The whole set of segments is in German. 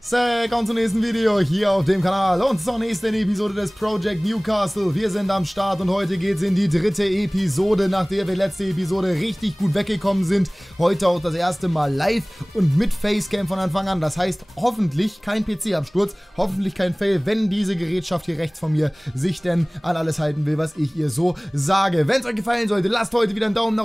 Willkommen zum nächsten Video hier auf dem Kanal und zur nächsten Episode des Project Newcastle. Wir sind am Start und heute geht es in die dritte Episode, nach der wir letzte Episode richtig gut weggekommen sind. Heute auch das erste Mal live und mit Facecam von Anfang an. Das heißt hoffentlich kein PC-Absturz, hoffentlich kein Fail, wenn diese Gerätschaft hier rechts von mir sich denn an alles halten will, was ich ihr so sage. Wenn es euch gefallen sollte, lasst heute wieder einen Daumen nach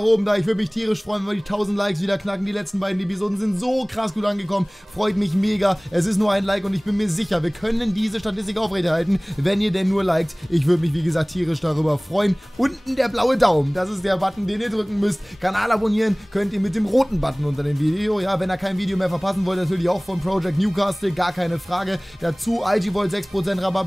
oben da. Ich würde mich tierisch freuen, wenn wir die 1000 Likes wieder knacken. Die letzten beiden Episoden sind so krass gut angekommen. Freut mich mega. Es es ist nur ein Like und ich bin mir sicher, wir können diese Statistik aufrechterhalten, wenn ihr denn nur liked. Ich würde mich, wie gesagt, tierisch darüber freuen. Unten der blaue Daumen, das ist der Button, den ihr drücken müsst. Kanal abonnieren könnt ihr mit dem roten Button unter dem Video. Ja, wenn ihr kein Video mehr verpassen wollt, natürlich auch von Project Newcastle, gar keine Frage. Dazu IG Volt 6% Rabatt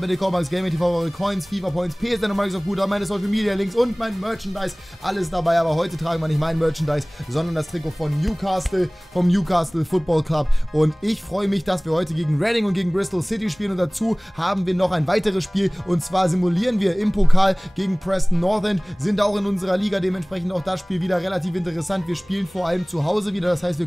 mit Comax Gaming TV, eure Coins, FIFA Points, PSN und Microsoft Guter, meine Social Media Links und mein Merchandise. Alles dabei, aber heute tragen wir nicht mein Merchandise, sondern das Trikot von Newcastle, vom Newcastle Football Club. Und ich freue mich, dass wir heute heute gegen Reading und gegen Bristol City spielen und dazu haben wir noch ein weiteres Spiel und zwar simulieren wir im Pokal gegen Preston Northern, sind auch in unserer Liga, dementsprechend auch das Spiel wieder relativ interessant. Wir spielen vor allem zu Hause wieder, das heißt wir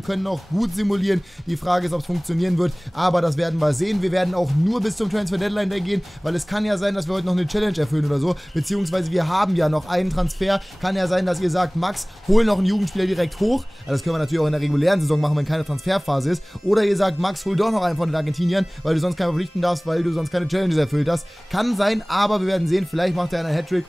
können auch gut simulieren. Die Frage ist, ob es funktionieren wird, aber das werden wir sehen. Wir werden auch nur bis zum Transfer Deadline Day gehen, weil es kann ja sein, dass wir heute noch eine Challenge erfüllen oder so, beziehungsweise wir haben ja noch einen Transfer. Kann ja sein, dass ihr sagt, Max, hol noch einen Jugendspieler direkt hoch. Das können wir natürlich auch in der regulären Saison machen, wenn keine Transferphase ist. Oder ihr sagt, Max, hol doch noch einen von mit Argentinien, weil du sonst keinen verpflichten darfst, weil du sonst keine Challenges erfüllt hast. Kann sein, aber wir werden sehen, vielleicht macht er einen Hattrick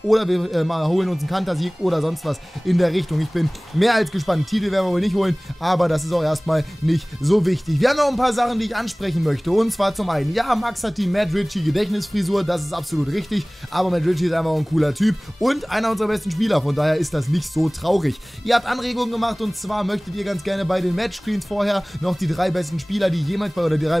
oder wir äh, mal holen uns einen Kantersieg oder sonst was in der Richtung. Ich bin mehr als gespannt. Titel werden wir wohl nicht holen, aber das ist auch erstmal nicht so wichtig. Wir haben noch ein paar Sachen, die ich ansprechen möchte. Und zwar zum einen, ja, Max hat die Matt Ritchie Gedächtnisfrisur, das ist absolut richtig, aber Matt Ritchie ist einfach ein cooler Typ und einer unserer besten Spieler, von daher ist das nicht so traurig. Ihr habt Anregungen gemacht und zwar möchtet ihr ganz gerne bei den Matchscreens vorher noch die drei besten Spieler, die jemals bei, oder die drei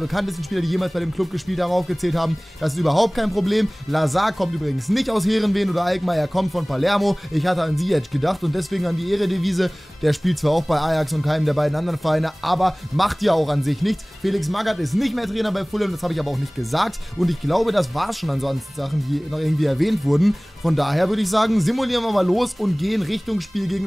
bekanntesten Spieler, die jemals bei dem Club gespielt haben, aufgezählt haben. Das ist überhaupt kein Problem. Lazar kommt übrigens nicht aus Herenveen oder Alkmaar, er kommt von Palermo. Ich hatte an Ziyech gedacht und deswegen an die Ehredevise. Der spielt zwar auch bei Ajax und keinem der beiden anderen Vereine, aber macht ja auch an sich nichts. Felix Magath ist nicht mehr Trainer bei Fulham, das habe ich aber auch nicht gesagt. Und ich glaube, das war es schon an sonst Sachen, die noch irgendwie erwähnt wurden. Von daher würde ich sagen, simulieren wir mal los und gehen Richtung Spiel gegen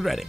Reading.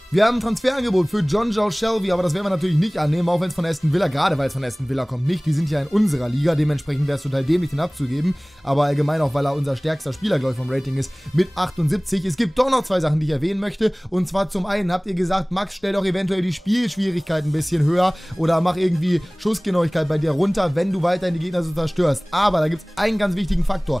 Wir haben ein Transferangebot für John Joe Shelby, aber das werden wir natürlich nicht annehmen, auch wenn es von Aston Villa, gerade weil es von Aston Villa kommt, nicht. Die sind ja in unserer Liga, dementsprechend wäre es total dämlich, den abzugeben. Aber allgemein auch, weil er unser stärkster Spieler, glaube ich, vom Rating ist, mit 78. Es gibt doch noch zwei Sachen, die ich erwähnen möchte. Und zwar zum einen habt ihr gesagt, Max, stell doch eventuell die Spielschwierigkeit ein bisschen höher oder mach irgendwie Schussgenauigkeit bei dir runter, wenn du weiterhin die Gegner so zerstörst. Aber da gibt es einen ganz wichtigen Faktor.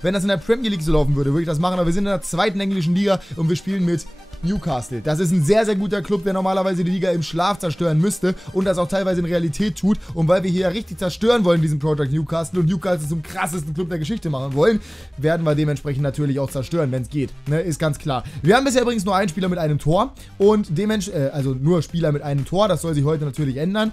Wenn das in der Premier League so laufen würde, würde ich das machen, aber wir sind in der zweiten englischen Liga und wir spielen mit Newcastle. Das ist ein sehr, sehr guter Club, der normalerweise die Liga im Schlaf zerstören müsste und das auch teilweise in Realität tut. Und weil wir hier richtig zerstören wollen, diesen Project Newcastle und Newcastle zum krassesten Club der Geschichte machen wollen, werden wir dementsprechend natürlich auch zerstören, wenn es geht. Ne, ist ganz klar. Wir haben bisher übrigens nur einen Spieler mit einem Tor und dementsprechend, äh, also nur Spieler mit einem Tor, das soll sich heute natürlich ändern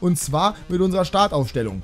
und zwar mit unserer Startaufstellung.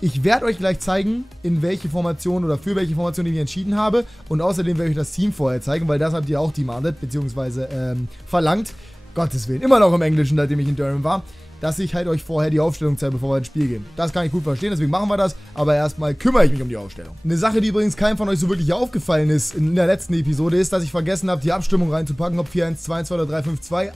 Ich werde euch gleich zeigen, in welche Formation oder für welche Formation ich mich entschieden habe. Und außerdem werde ich euch das Team vorher zeigen, weil das habt ihr auch demanded, beziehungsweise ähm, verlangt. Gottes Willen, immer noch im Englischen, seitdem ich in Durham war dass ich halt euch vorher die Aufstellung zeige, bevor wir ins Spiel gehen. Das kann ich gut verstehen, deswegen machen wir das. Aber erstmal kümmere ich mich um die Aufstellung. Eine Sache, die übrigens keinem von euch so wirklich aufgefallen ist in der letzten Episode, ist, dass ich vergessen habe, die Abstimmung reinzupacken, ob 4-1-2-1-2 oder 3-5-2.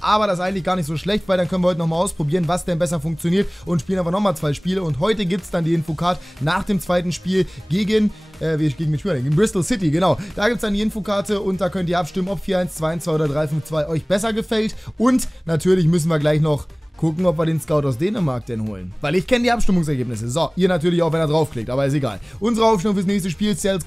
Aber das ist eigentlich gar nicht so schlecht, weil dann können wir heute nochmal ausprobieren, was denn besser funktioniert und spielen aber nochmal zwei Spiele. Und heute gibt es dann die Infocard nach dem zweiten Spiel gegen äh, gegen den Spieler, gegen Bristol City, genau. Da gibt es dann die Infokarte und da könnt ihr abstimmen, ob 4-1-2-1-2 oder 3-5-2 euch besser gefällt. Und natürlich müssen wir gleich noch gucken, ob wir den Scout aus Dänemark denn holen. Weil ich kenne die Abstimmungsergebnisse. So, ihr natürlich auch, wenn er draufklickt, aber ist egal. Unsere Aufstellung fürs nächste Spiel, Cells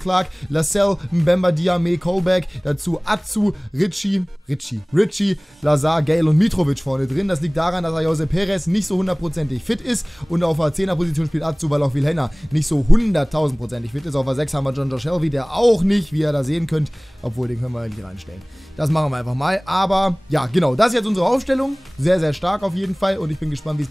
Clark, Lascelles, Mbemba, Diame, Colback, dazu Atsu, Ritchie, Ritchie, Ritchie, Lazar, Gale und Mitrovic vorne drin. Das liegt daran, dass Jose Perez nicht so hundertprozentig fit ist und auf der 10er Position spielt Atsu, weil auch Wilhelna nicht so hunderttausendprozentig fit ist. Auf der 6 haben wir John Josh Helvey, der auch nicht, wie ihr da sehen könnt, obwohl den können wir eigentlich reinstellen. Das machen wir einfach mal. Aber ja, genau, das ist jetzt unsere Aufstellung. Sehr, sehr stark auf jeden Fall. Und ich bin gespannt, wie es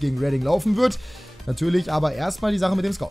gegen Reading laufen wird. Natürlich, aber erstmal die Sache mit dem Scout.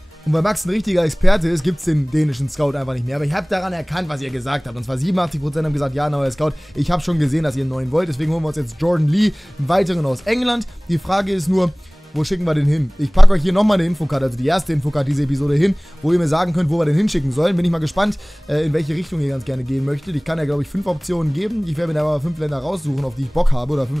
Und weil Max ein richtiger Experte ist, gibt es den dänischen Scout einfach nicht mehr. Aber ich habe daran erkannt, was ihr gesagt habt. Und zwar 87% haben gesagt, ja, neuer Scout. Ich habe schon gesehen, dass ihr einen neuen wollt. Deswegen holen wir uns jetzt Jordan Lee, einen weiteren aus England. Die Frage ist nur, wo schicken wir den hin? Ich packe euch hier nochmal eine Infocard, also die erste Infocard dieser Episode hin, wo ihr mir sagen könnt, wo wir den hinschicken sollen. Bin ich mal gespannt, äh, in welche Richtung ihr ganz gerne gehen möchtet. Ich kann ja, glaube ich, fünf Optionen geben. Ich werde mir da mal fünf Länder raussuchen, auf die ich Bock habe, oder fünf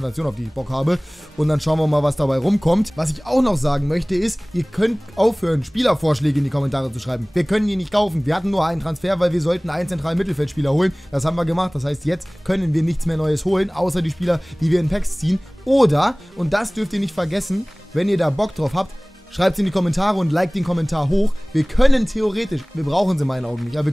Nationen, auf die ich Bock habe. Und dann schauen wir mal, was dabei rumkommt. Was ich auch noch sagen möchte, ist, ihr könnt aufhören, Spielervorschläge in die Kommentare zu schreiben. Wir können die nicht kaufen. Wir hatten nur einen Transfer, weil wir sollten einen zentralen Mittelfeldspieler holen. Das haben wir gemacht. Das heißt, jetzt können wir nichts mehr Neues holen, außer die Spieler, die wir in Packs ziehen. Oder, und das dürft ihr nicht vergessen, wenn ihr da Bock drauf habt, Schreibt es in die Kommentare und liked den Kommentar hoch. Wir können theoretisch, wir brauchen sie in meinen Augen nicht, aber wir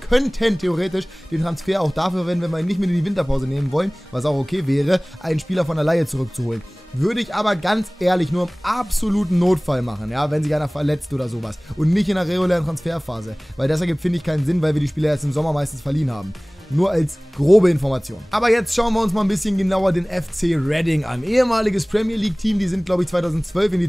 könnten theoretisch den Transfer auch dafür verwenden, wenn wir ihn nicht mehr in die Winterpause nehmen wollen, was auch okay wäre, einen Spieler von der Laie zurückzuholen. Würde ich aber ganz ehrlich nur im absoluten Notfall machen, ja, wenn sich einer verletzt oder sowas. Und nicht in der regulären Transferphase. Weil das ergibt, finde ich, keinen Sinn, weil wir die Spieler jetzt im Sommer meistens verliehen haben. Nur als grobe Information. Aber jetzt schauen wir uns mal ein bisschen genauer den FC Reading an. Ehemaliges Premier League Team, die sind glaube ich 2012 in die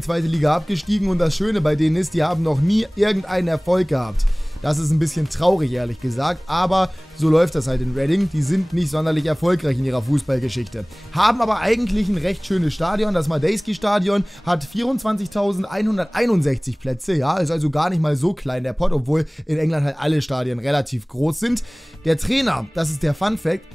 zweite Liga abgestiegen und das Schöne bei denen ist, die haben noch nie irgendeinen Erfolg gehabt. Das ist ein bisschen traurig, ehrlich gesagt. Aber so läuft das halt in Reading. Die sind nicht sonderlich erfolgreich in ihrer Fußballgeschichte. Haben aber eigentlich ein recht schönes Stadion. Das Madejski Stadion hat 24.161 Plätze. Ja, ist also gar nicht mal so klein der Pot, obwohl in England halt alle Stadien relativ groß sind. Der Trainer, das ist der Fun Fact,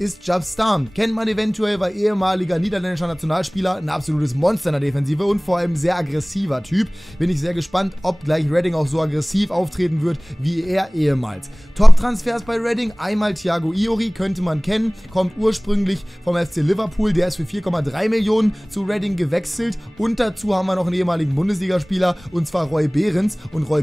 ist Jab Starm. Kennt man eventuell, war ehemaliger niederländischer Nationalspieler, ein absolutes Monster in der Defensive und vor allem sehr aggressiver Typ. Bin ich sehr gespannt, ob gleich Reading auch so aggressiv auftreten wird wie er er ehemals. Top-Transfers bei Reading, einmal Thiago Iori, könnte man kennen, kommt ursprünglich vom FC Liverpool, der ist für 4,3 Millionen zu Reading gewechselt und dazu haben wir noch einen ehemaligen Bundesligaspieler und zwar Roy Behrens und Roy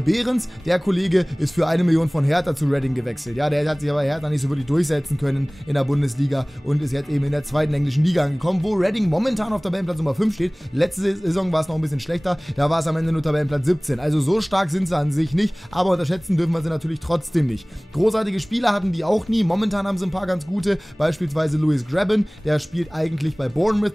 Behrens, der Kollege, ist für eine Million von Hertha zu Reading gewechselt. Ja, der hat sich aber Hertha nicht so wirklich durchsetzen können in der Bundesliga und ist jetzt eben in der zweiten englischen Liga angekommen, wo Reading momentan auf Tabellenplatz Nummer 5 steht. Letzte Saison war es noch ein bisschen schlechter, da war es am Ende nur Tabellenplatz 17. Also so stark sind sie an sich nicht, aber unterschätzen dürfen wir sie natürlich natürlich trotzdem nicht. Großartige Spieler hatten die auch nie. Momentan haben sie ein paar ganz gute. Beispielsweise Louis Graben, der spielt eigentlich bei Bournemouth,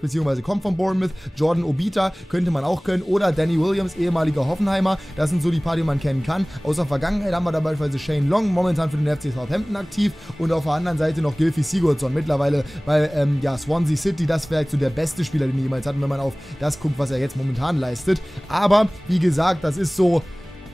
beziehungsweise kommt von Bournemouth. Jordan Obita könnte man auch können. Oder Danny Williams, ehemaliger Hoffenheimer. Das sind so die paar, die man kennen kann. Aus der Vergangenheit haben wir da beispielsweise Shane Long, momentan für den FC Southampton aktiv. Und auf der anderen Seite noch Gilfie Sigurdsson, mittlerweile bei ähm, ja, Swansea City. Das wäre so der beste Spieler, den wir jemals hatten, wenn man auf das guckt, was er jetzt momentan leistet. Aber wie gesagt, das ist so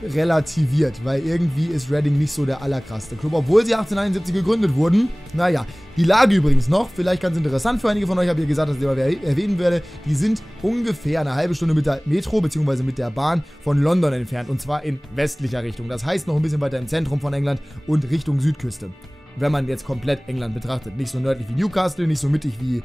relativiert, weil irgendwie ist Reading nicht so der allerkrasseste Club, obwohl sie 1871 gegründet wurden. Naja, die Lage übrigens noch, vielleicht ganz interessant für einige von euch, habe ich gesagt, dass ich mal erwähnen werde, die sind ungefähr eine halbe Stunde mit der Metro bzw. mit der Bahn von London entfernt und zwar in westlicher Richtung. Das heißt noch ein bisschen weiter im Zentrum von England und Richtung Südküste. Wenn man jetzt komplett England betrachtet. Nicht so nördlich wie Newcastle, nicht so mittig wie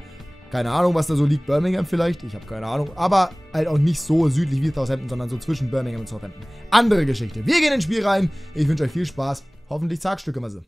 keine Ahnung, was da so liegt. Birmingham vielleicht. Ich habe keine Ahnung. Aber halt auch nicht so südlich wie Southampton, sondern so zwischen Birmingham und Southampton. Andere Geschichte. Wir gehen ins Spiel rein. Ich wünsche euch viel Spaß. Hoffentlich Zagstücke mal so.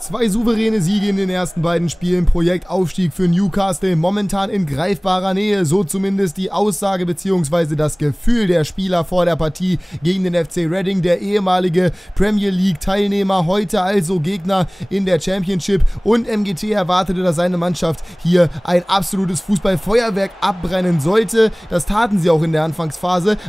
Zwei souveräne Siege in den ersten beiden Spielen. Projekt Aufstieg für Newcastle momentan in greifbarer Nähe. So zumindest die Aussage bzw. das Gefühl der Spieler vor der Partie gegen den FC Reading. Der ehemalige Premier League Teilnehmer, heute also Gegner in der Championship. Und MGT erwartete, dass seine Mannschaft hier ein absolutes Fußballfeuerwerk abbrennen sollte. Das taten sie auch in der Anfangsphase.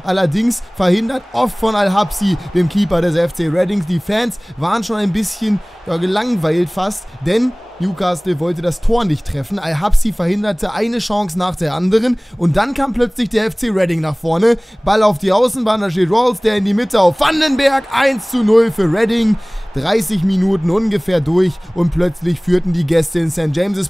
Allerdings verhindert oft von Al-Habsi, dem Keeper des FC Reading. Die Fans waren schon ein bisschen ja, gelangweilt fast, denn Newcastle wollte das Tor nicht treffen. Al-Habsi verhinderte eine Chance nach der anderen und dann kam plötzlich der FC Reading nach vorne. Ball auf die Außenbahn, da steht Rawls, der in die Mitte auf Vandenberg. 1 zu 0 für Reading. 30 Minuten ungefähr durch und plötzlich führten die Gäste in St. James's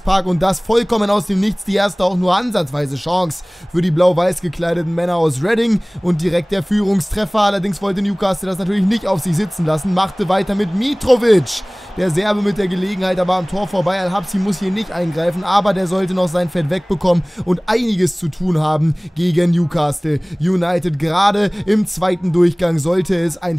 Park und das vollkommen aus dem Nichts die erste auch nur ansatzweise Chance für die blau-weiß gekleideten Männer aus Reading und direkt der Führungstreffer. Allerdings wollte Newcastle das natürlich nicht auf sich sitzen lassen, machte weiter mit Mitrovic. Der Serbe mit der Gelegenheit, aber am Tor vorbei. Al-Habsi muss hier nicht eingreifen, aber der sollte noch sein Fett wegbekommen und einiges zu tun haben gegen Newcastle United. Gerade im zweiten Durchgang sollte es ein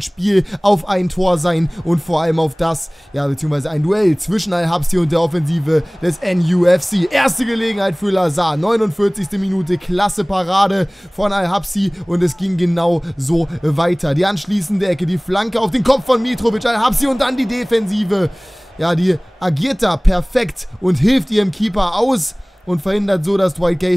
Spiel auf ein Tor sein und vor vor allem auf das, ja, beziehungsweise ein Duell zwischen Al-Habsi und der Offensive des NUFC. Erste Gelegenheit für Lazar, 49. Minute, klasse Parade von Al-Habsi und es ging genau so weiter. Die anschließende Ecke, die Flanke auf den Kopf von Mitrovic, Al-Habsi und dann die Defensive. Ja, die agiert da perfekt und hilft ihrem Keeper aus und verhindert so, dass Dwight Gay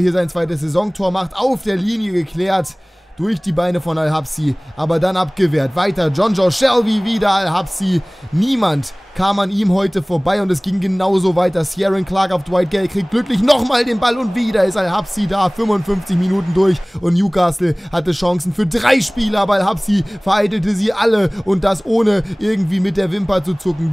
hier sein zweites Saisontor macht. Auf der Linie geklärt durch die Beine von Al-Habsi, aber dann abgewehrt. Weiter John Joe Shelby, wieder Al-Habsi. Niemand kam an ihm heute vorbei und es ging genauso weiter. Sierra Clark auf Dwight Gale kriegt glücklich nochmal den Ball und wieder ist Al-Habsi da. 55 Minuten durch und Newcastle hatte Chancen für drei Spieler, aber Al-Habsi vereitelte sie alle und das ohne irgendwie mit der Wimper zu zucken.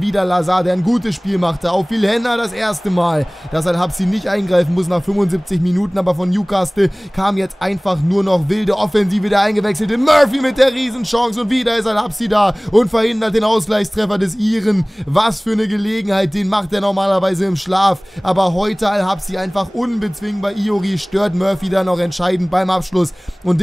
Wieder Lazar, der ein gutes Spiel machte. Auf Vilhena das erste Mal, dass Al-Habsi nicht eingreifen muss nach 75 Minuten, aber von Newcastle kam jetzt einfach nur noch wilde Offensive der eingewechselte Murphy mit der Riesenchance und wieder ist Al-Habsi da und verhindert den Ausgleichstreffer des Iren. Was für eine Gelegenheit, den macht er normalerweise im Schlaf, aber heute Al-Habsi einfach unbezwingbar. Iori stört Murphy dann noch entscheidend beim Abschluss und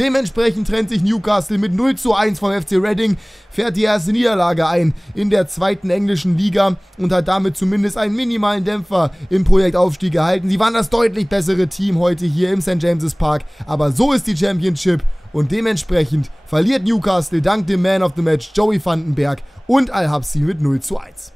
dementsprechend trennt sich Newcastle mit 0 zu 1 vom FC Reading, fährt die erste Niederlage ein in der zweiten englischen Liga und hat damit zumindest einen minimalen Dämpfer im Projektaufstieg gehalten. Sie waren das deutlich bessere Team heute hier im St. James's Park, aber so ist die Championship und dementsprechend verliert Newcastle dank dem Man of the Match Joey Vandenberg und Al-Habsi mit 0 zu 1.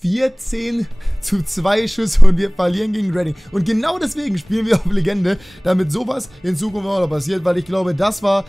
14 zu 2 Schüsse und wir verlieren gegen Reading. Und genau deswegen spielen wir auf Legende, damit sowas in Zukunft auch noch passiert, weil ich glaube, das war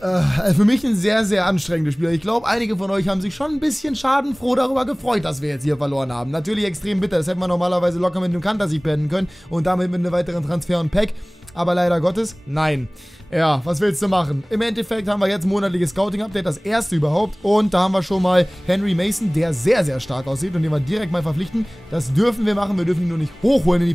äh, für mich ein sehr, sehr anstrengendes Spiel. Ich glaube, einige von euch haben sich schon ein bisschen schadenfroh darüber gefreut, dass wir jetzt hier verloren haben. Natürlich extrem bitter, das hätten wir normalerweise locker mit einem Kantersieg beenden können und damit mit einem weiteren Transfer und Pack. Aber leider Gottes, nein. Ja, was willst du machen? Im Endeffekt haben wir jetzt ein monatliches Scouting-Update, das erste überhaupt. Und da haben wir schon mal Henry Mason, der sehr, sehr stark aussieht und den wir direkt mal verpflichten. Das dürfen wir machen, wir dürfen ihn nur nicht hochholen in die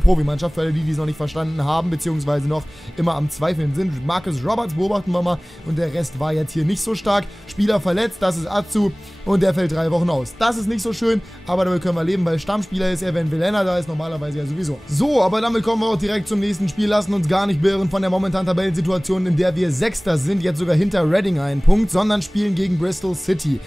Profimannschaft, für alle die, die es noch nicht verstanden haben, beziehungsweise noch immer am Zweifeln sind. Marcus Roberts beobachten wir mal und der Rest war jetzt hier nicht so stark. Spieler verletzt, das ist Atsu und der fällt drei Wochen aus. Das ist nicht so schön, aber damit können wir leben, weil Stammspieler ist er, wenn Villena da ist, normalerweise ja sowieso. So, aber damit kommen wir auch direkt zum nächsten Spiel, lassen uns gar nicht beirren von der momentanen Tabellensituation Situation, in der wir Sechster sind, jetzt sogar hinter Reading einen Punkt, sondern spielen gegen Bristol City.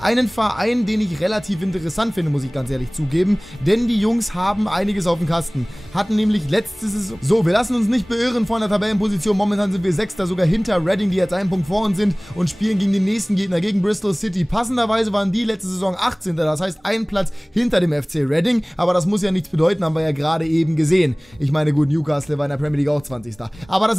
Einen Verein, den ich relativ interessant finde, muss ich ganz ehrlich zugeben, denn die Jungs haben einiges auf dem Kasten. Hatten nämlich letzte Saison... So, wir lassen uns nicht beirren von der Tabellenposition. Momentan sind wir Sechster, sogar hinter Reading, die jetzt einen Punkt vor uns sind und spielen gegen den nächsten Gegner, gegen Bristol City. Passenderweise waren die letzte Saison 18. Das heißt, ein Platz hinter dem FC Reading, aber das muss ja nichts bedeuten, haben wir ja gerade eben gesehen. Ich meine, gut, Newcastle war in der Premier League auch 20. Aber das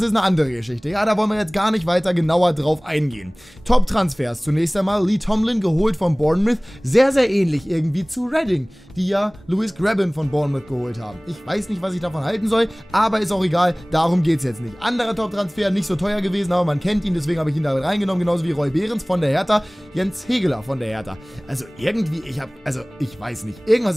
ist eine andere Geschichte. Ja, da wollen wir jetzt gar nicht weiter genauer drauf eingehen. Top-Transfers. Zunächst einmal Lee Tomlin geholt von Bournemouth. Sehr, sehr ähnlich irgendwie zu Reading, die ja Louis Graben von Bournemouth geholt haben. Ich weiß nicht, was ich davon halten soll, aber ist auch egal. Darum geht es jetzt nicht. Anderer Top-Transfer, nicht so teuer gewesen, aber man kennt ihn, deswegen habe ich ihn damit reingenommen. Genauso wie Roy Behrens von der Hertha, Jens Hegeler von der Hertha. Also irgendwie, ich habe, also ich weiß nicht. Irgendwas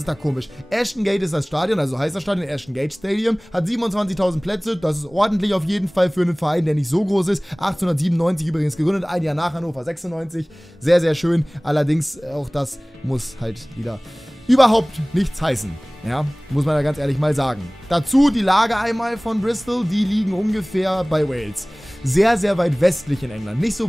ist da komisch. Ashton Gate ist das Stadion, also heißt das Stadion Ashton Gate Stadium, hat 27.000 Plätze. Das ist ordentlich auf jeden Fall für einen Verein, der nicht so groß ist. 1897 übrigens gegründet, ein Jahr nach Hannover 96. Sehr, sehr schön. Allerdings, äh, auch das muss halt wieder überhaupt nichts heißen. Ja, muss man ja ganz ehrlich mal sagen. Dazu die Lage einmal von Bristol, die liegen ungefähr bei Wales. Sehr, sehr weit westlich in England. Nicht so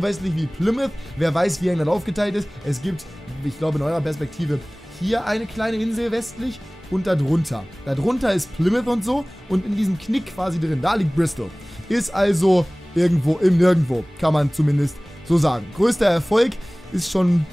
westlich wie Plymouth. Wer weiß, wie England aufgeteilt ist. Es gibt, ich glaube in eurer Perspektive, hier eine kleine Insel westlich und darunter. Darunter ist Plymouth und so und in diesem Knick quasi drin, da liegt Bristol. Ist also irgendwo im Nirgendwo, kann man zumindest so sagen. Größter Erfolg ist schon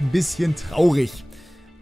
ein bisschen traurig.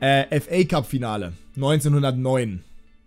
Äh, FA Cup Finale 1909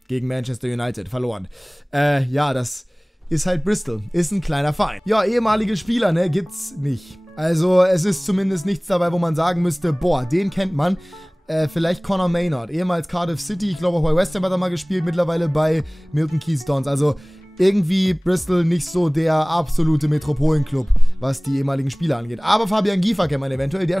gegen Manchester United verloren. Äh, ja, das ist halt Bristol, ist ein kleiner Verein. Ja, ehemalige Spieler, ne, gibt's nicht. Also es ist zumindest nichts dabei, wo man sagen müsste, boah, den kennt man. Äh, vielleicht Connor Maynard, ehemals Cardiff City, ich glaube auch bei West Ham hat er mal gespielt, mittlerweile bei Milton Keys Dons. Also irgendwie Bristol nicht so der absolute Metropolenclub, was die ehemaligen Spieler angeht. Aber Fabian Giefer kennt man eventuell, der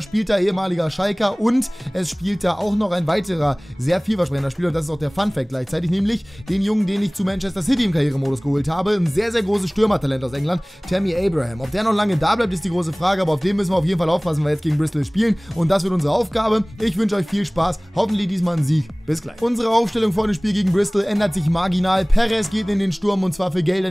spielt da ehemaliger Schalker und es spielt da auch noch ein weiterer sehr vielversprechender Spieler und das ist auch der Fun-Fact gleichzeitig, nämlich den Jungen, den ich zu Manchester City im Karrieremodus geholt habe. Ein sehr, sehr großes Stürmertalent aus England, Tammy Abraham. Ob der noch lange da bleibt, ist die große Frage, aber auf den müssen wir auf jeden Fall aufpassen, weil wir jetzt gegen Bristol spielen und das wird unsere Aufgabe. Ich wünsche euch viel Spaß, hoffentlich diesmal einen Sieg. Bis gleich. Unsere Aufstellung vor dem Spiel gegen Bristol ändert sich marginal. Perez geht in den Sturm und zwar für Geld, der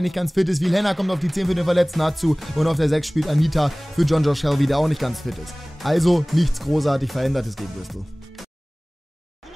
nicht ganz fit ist. Vilhena kommt auf die 10 für den verletzten Natsu und auf der 6 spielt Anita für John Josh Shelby, der auch nicht ganz fit ist. Also nichts großartig Verändertes gegen Bristol.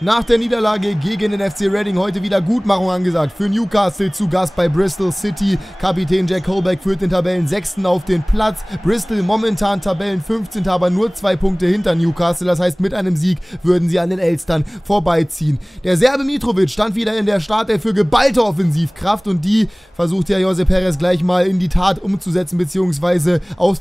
Nach der Niederlage gegen den FC Reading heute wieder Gutmachung angesagt. Für Newcastle zu Gast bei Bristol City. Kapitän Jack Holbeck führt den Tabellen 6. auf den Platz. Bristol momentan Tabellen 15. aber nur zwei Punkte hinter Newcastle. Das heißt, mit einem Sieg würden sie an den Elstern vorbeiziehen. Der Serbe Mitrovic stand wieder in der Startelf für geballte Offensivkraft und die versucht ja Jose Perez gleich mal in die Tat umzusetzen bzw. aufs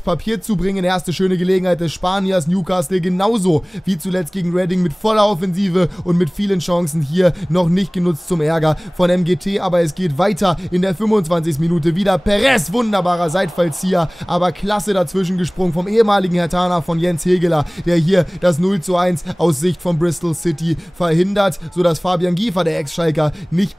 Papier zu bringen. Erste schöne Gelegenheit des Spaniers. Newcastle genauso wie zuletzt gegen Reading mit voller Offensive und mit vielen Chancen hier noch nicht genutzt zum Ärger von MGT. Aber es geht weiter in der 25. Minute. Wieder Perez, wunderbarer Seitfallzieher, aber klasse dazwischen gesprungen vom ehemaligen Hertaner von Jens Hegeler, der hier das 0 zu 1 aus Sicht von Bristol City verhindert, sodass Fabian Giefer, der Ex-Schalker, nicht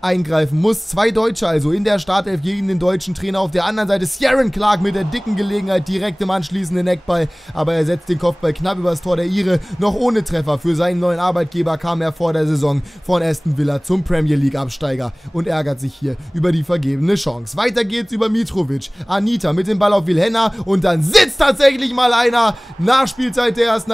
eingreifen muss. Zwei Deutsche also in der Startelf gegen den deutschen Trainer. Auf der anderen Seite Sharon Clark mit der dicken Gelegenheit direkt im anschließenden Eckball, aber er setzt den Kopfball knapp übers Tor der Ire. Noch ohne Treffer für seinen neuen Arbeitgeber kam er vor der Saison von Aston Villa zum Premier League Absteiger und ärgert sich hier über die vergebene Chance. Weiter geht's über Mitrovic. Anita mit dem Ball auf Wilhenna und dann sitzt tatsächlich mal einer nach Spielzeit der ersten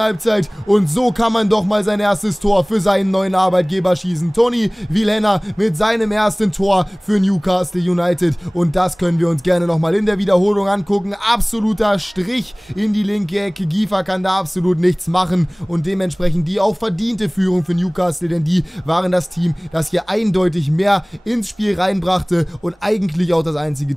Halbzeit und so kann man doch mal sein erstes Tor für seinen neuen Arbeitgeber schießen. Tony Wilhenna mit seinem ersten Tor für Newcastle United und das können wir uns gerne nochmal in der Wiederholung angucken. Absoluter Strich in die linke Ecke. Giefer kann da absolut nichts machen und dementsprechend die auch verdiente Führung für Newcastle, denn die waren das Team, das hier eindeutig mehr ins Spiel reinbrachte und eigentlich auch das einzige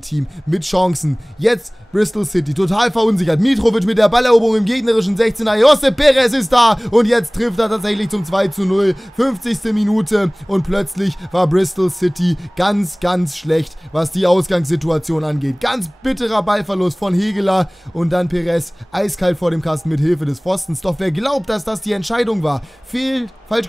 Team mit Chancen. Jetzt Bristol City, total verunsichert. Mitrovic mit der Balleroberung im gegnerischen 16er. Josep Perez ist da und jetzt trifft er tatsächlich zum 2 zu 0. 50. Minute und plötzlich war Bristol City ganz, ganz schlecht, was die Ausgangssituation angeht. Ganz bitterer Ballverlust von Hegeler und dann Perez eiskalt vor dem Kasten mit Hilfe des Pfostens. Doch wer glaubt, dass das die Entscheidung war, fehlt, falsch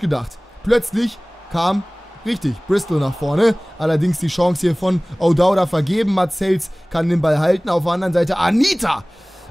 gedacht. Plötzlich kam Richtig, Bristol nach vorne. Allerdings die Chance hier von O'Dowda vergeben. Matzels kann den Ball halten. Auf der anderen Seite Anita.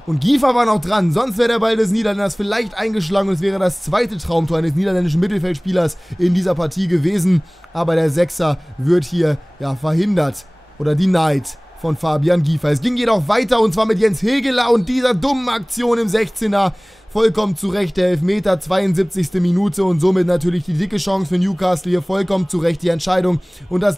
Und Giefer war noch dran. Sonst wäre der Ball des Niederländers vielleicht eingeschlagen und es wäre das zweite Traumtor eines niederländischen Mittelfeldspielers in dieser Partie gewesen. Aber der Sechser wird hier ja verhindert oder denied von Fabian Giefer. Es ging jedoch weiter und zwar mit Jens Hegeler und dieser dummen Aktion im 16er. Vollkommen zu Recht der Elfmeter, 72. Minute und somit natürlich die dicke Chance für Newcastle hier vollkommen zu Recht die Entscheidung und das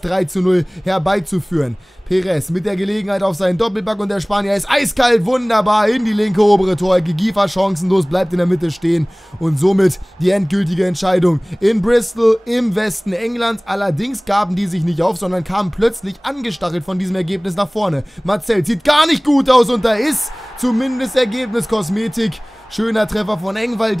3 zu 0 herbeizuführen. Perez mit der Gelegenheit auf seinen Doppelback und der Spanier ist eiskalt, wunderbar in die linke obere Torecke. Giefer chancenlos, bleibt in der Mitte stehen und somit die endgültige Entscheidung in Bristol im Westen Englands. Allerdings gaben die sich nicht auf, sondern kamen plötzlich angestachelt von diesem Ergebnis nach vorne. Marcel sieht gar nicht gut aus und da ist zumindest Ergebniskosmetik. Schöner Treffer von Engwald,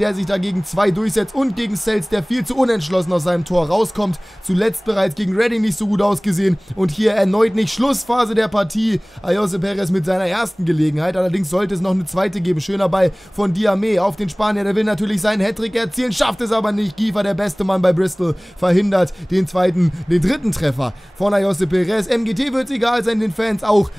der sich dagegen zwei durchsetzt und gegen Sales, der viel zu unentschlossen aus seinem Tor rauskommt. Zuletzt bereits gegen Reading nicht so gut ausgesehen und hier erneut nicht Schlussphase der Partie. Ayose Perez mit seiner ersten Gelegenheit. Allerdings sollte es noch eine zweite geben. Schöner Ball von Diame auf den Spanier. Der will natürlich seinen Hattrick erzielen, schafft es aber nicht. Giefer, der beste Mann bei Bristol, verhindert den zweiten, den dritten Treffer von Ayose Perez. MGT wird egal sein, den Fans auch.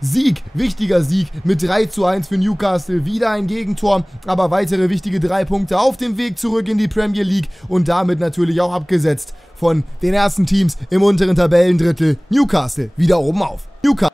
Sieg, wichtiger Sieg mit 3 zu 1 für Newcastle. Wieder ein Gegentor, aber weitere wichtige drei Punkte auf dem Weg zurück in die Premier League und damit natürlich auch abgesetzt von den ersten Teams im unteren Tabellendrittel. Newcastle wieder oben auf. Newcastle.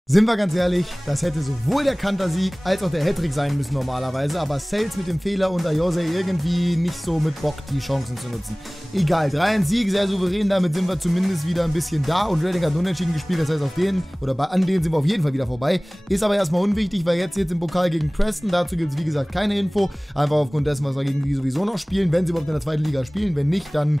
Sind wir ganz ehrlich, das hätte sowohl der Kantersieg als auch der Hattrick sein müssen normalerweise, aber Sales mit dem Fehler und Ayose irgendwie nicht so mit Bock, die Chancen zu nutzen. Egal, 3-1 Sieg, sehr souverän, damit sind wir zumindest wieder ein bisschen da und Redding hat unentschieden gespielt, das heißt auf den, oder bei, an denen sind wir auf jeden Fall wieder vorbei. Ist aber erstmal unwichtig, weil jetzt jetzt im Pokal gegen Preston, dazu gibt es wie gesagt keine Info, einfach aufgrund dessen, was wir gegen die sowieso noch spielen, wenn sie überhaupt in der zweiten Liga spielen, wenn nicht, dann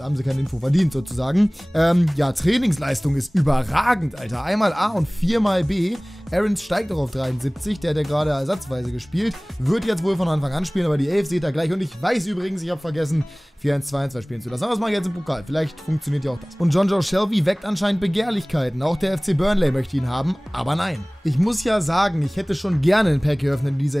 haben sie keine Info verdient sozusagen. Ähm, ja, Trainingsleistung ist überragend, Alter. Einmal A und viermal B. Aarons steigt doch auf 73, der hat ja gerade ersatzweise gespielt. Wird jetzt wohl von Anfang an spielen, aber die 11 seht ihr gleich. Und ich weiß übrigens, ich habe vergessen, 4-1-2-1-2 spielen zu lassen. Aber das mache ich jetzt im Pokal. Vielleicht funktioniert ja auch das. Und John Joe Shelby weckt anscheinend Begehrlichkeiten. Auch der FC Burnley möchte ihn haben, aber nein. Ich muss ja sagen, ich hätte schon gerne ein Pack geöffnet in dieser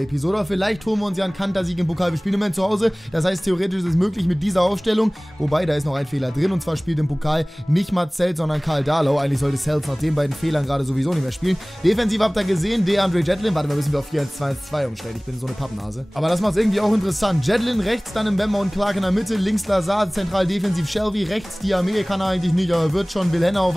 Episode. Vielleicht holen wir uns ja einen Kantersieg im Pokal. Wir spielen im Moment zu Hause. Das heißt, theoretisch ist es möglich mit dieser Aufstellung. Wobei, da ist noch ein Fehler drin. Und zwar spielt im Pokal nicht Marcel, sondern Karl Darlow. Eigentlich sollte Cells nach den beiden Fehlern gerade sowieso nicht mehr spielen. Defensiv habt ihr gesehen, DeAndre Jetlin. Warte mal, müssen wir auf 4-1-2-1-2 umstellen. Ich bin so eine Pappnase. Aber das macht es irgendwie auch interessant. Jetlin rechts, dann im Bemmer und Clark in der Mitte. Links Lazard, zentral defensiv Shelby. Rechts Diame kann er eigentlich nicht, aber wird schon. Wilhenna auf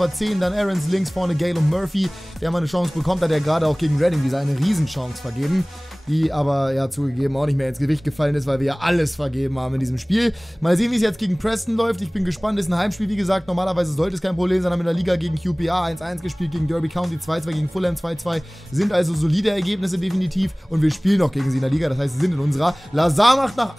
A10. Dann Aarons links vorne Gale und Murphy, der mal eine Chance bekommt. Hat er gerade auch gegen Redding diese eine Riesenchance vergeben. Die aber ja zugegeben auch nicht mehr ins Gewicht gefallen ist, weil wir ja alles vergeben haben in diesem Spiel. Mal sehen, wie es jetzt gegen Preston läuft. Ich bin gespannt, ist ein Heimspiel, wie gesagt. Normalerweise sollte es kein Problem sein, haben in der Liga gegen QPA 1-1 gespielt, gegen Derby County 2-2, gegen Fulham 2-2. Sind also solide Ergebnisse definitiv und wir spielen noch gegen sie in der Liga, das heißt, sie sind in unserer. Lazar macht nach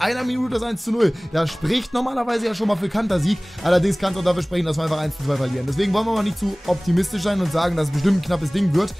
einer Minute das 1 0. Das spricht normalerweise ja schon mal für Kantersieg. Allerdings kann es auch dafür sprechen, dass wir einfach 1 2 verlieren. Deswegen wollen wir mal nicht zu optimistisch sein und sagen, dass es bestimmt ein knappes Ding wird.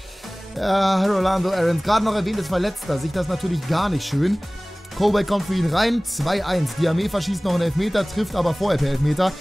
Ja, Rolando Aarons, gerade noch erwähnt, ist verletzter. Sich das natürlich gar nicht schön. Kobeck kommt für ihn rein, 2-1. Die Armee verschießt noch einen Elfmeter, trifft aber vorher per Elfmeter.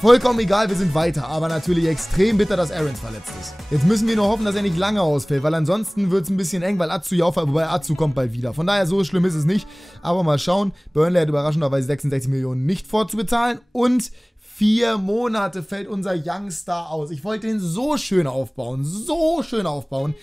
Vollkommen egal, wir sind weiter, aber natürlich extrem bitter, dass Aarons verletzt ist. Jetzt müssen wir nur hoffen, dass er nicht lange ausfällt, weil ansonsten wird es ein bisschen eng, weil Atsu ja auffällt, wobei Atsu kommt bald wieder. Von daher, so schlimm ist es nicht, aber mal schauen. Burnley hat überraschenderweise 66 Millionen nicht vorzubezahlen und vier Monate fällt unser Youngstar aus. Ich wollte ihn so schön aufbauen, so schön aufbauen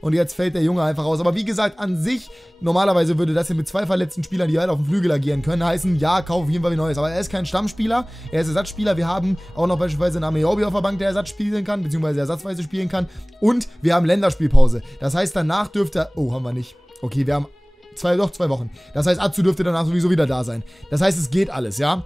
und jetzt fällt der Junge einfach raus. Aber wie gesagt, an sich, normalerweise würde das hier mit zwei verletzten Spielern, die halt auf dem Flügel agieren können, heißen, ja, kauf auf jeden Fall wie Neues. Aber er ist kein Stammspieler, er ist Ersatzspieler. Wir haben auch noch beispielsweise einen Ameobi auf der Bank, der Ersatz spielen kann, beziehungsweise ersatzweise spielen kann. Und wir haben Länderspielpause. Das heißt, danach dürfte... Oh, haben wir nicht. Okay, wir haben zwei, doch zwei Wochen. Das heißt, Atsu dürfte danach sowieso wieder da sein. Das heißt, es geht alles, ja.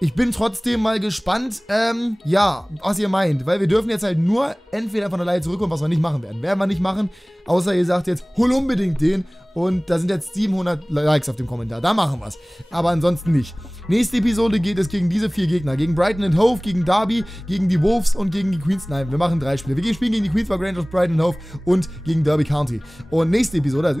Ich bin trotzdem mal gespannt, ähm, ja, was ihr meint. Weil wir dürfen jetzt halt nur entweder von der Leihe zurückkommen, was wir nicht machen werden. Werden wir nicht machen, außer ihr sagt jetzt, hol unbedingt den und da sind jetzt 700 Likes auf dem Kommentar. Da machen wir es. Aber ansonsten nicht. Nächste Episode geht es gegen diese vier Gegner. Gegen Brighton and Hove, gegen Derby, gegen die Wolves und gegen die Queens. Nein, wir machen drei Spiele. Wir spielen gegen die Queens Park Rangers, Brighton and Hove und gegen Derby County. Und nächste Episode, also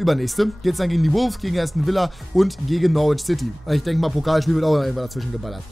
übernächste, geht es dann gegen die Wolves, gegen Aston Villa und gegen Norwich City. Ich denke mal, Pokalspiel wird auch irgendwann dazwischen geballert.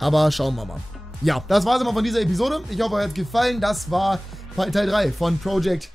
Aber schauen wir mal. Ja, das war es immer von dieser Episode. Ich hoffe, euch hat es gefallen. Das war Teil 3 von Project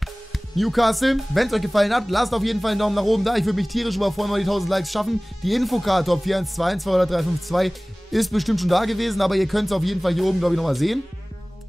Newcastle. Wenn es euch gefallen hat, lasst auf jeden Fall einen Daumen nach oben da. Ich würde mich tierisch überfreuen, mal die 1000 Likes schaffen. Die Infocard Top 4121 oder 352 ist bestimmt schon da gewesen, aber ihr könnt es auf jeden Fall hier oben, glaube ich, nochmal sehen.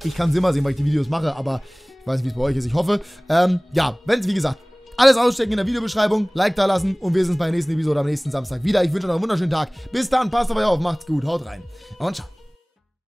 Ich kann es immer sehen, weil ich die Videos mache, aber ich weiß nicht, wie es bei euch ist. Ich hoffe. Ähm, ja, wenn es, wie gesagt, alles ausstecken in der Videobeschreibung, Like da lassen und wir sehen uns bei der nächsten Episode am nächsten Samstag wieder. Ich wünsche euch einen wunderschönen Tag. Bis dann, passt auf euch auf, macht's gut, haut rein und ciao.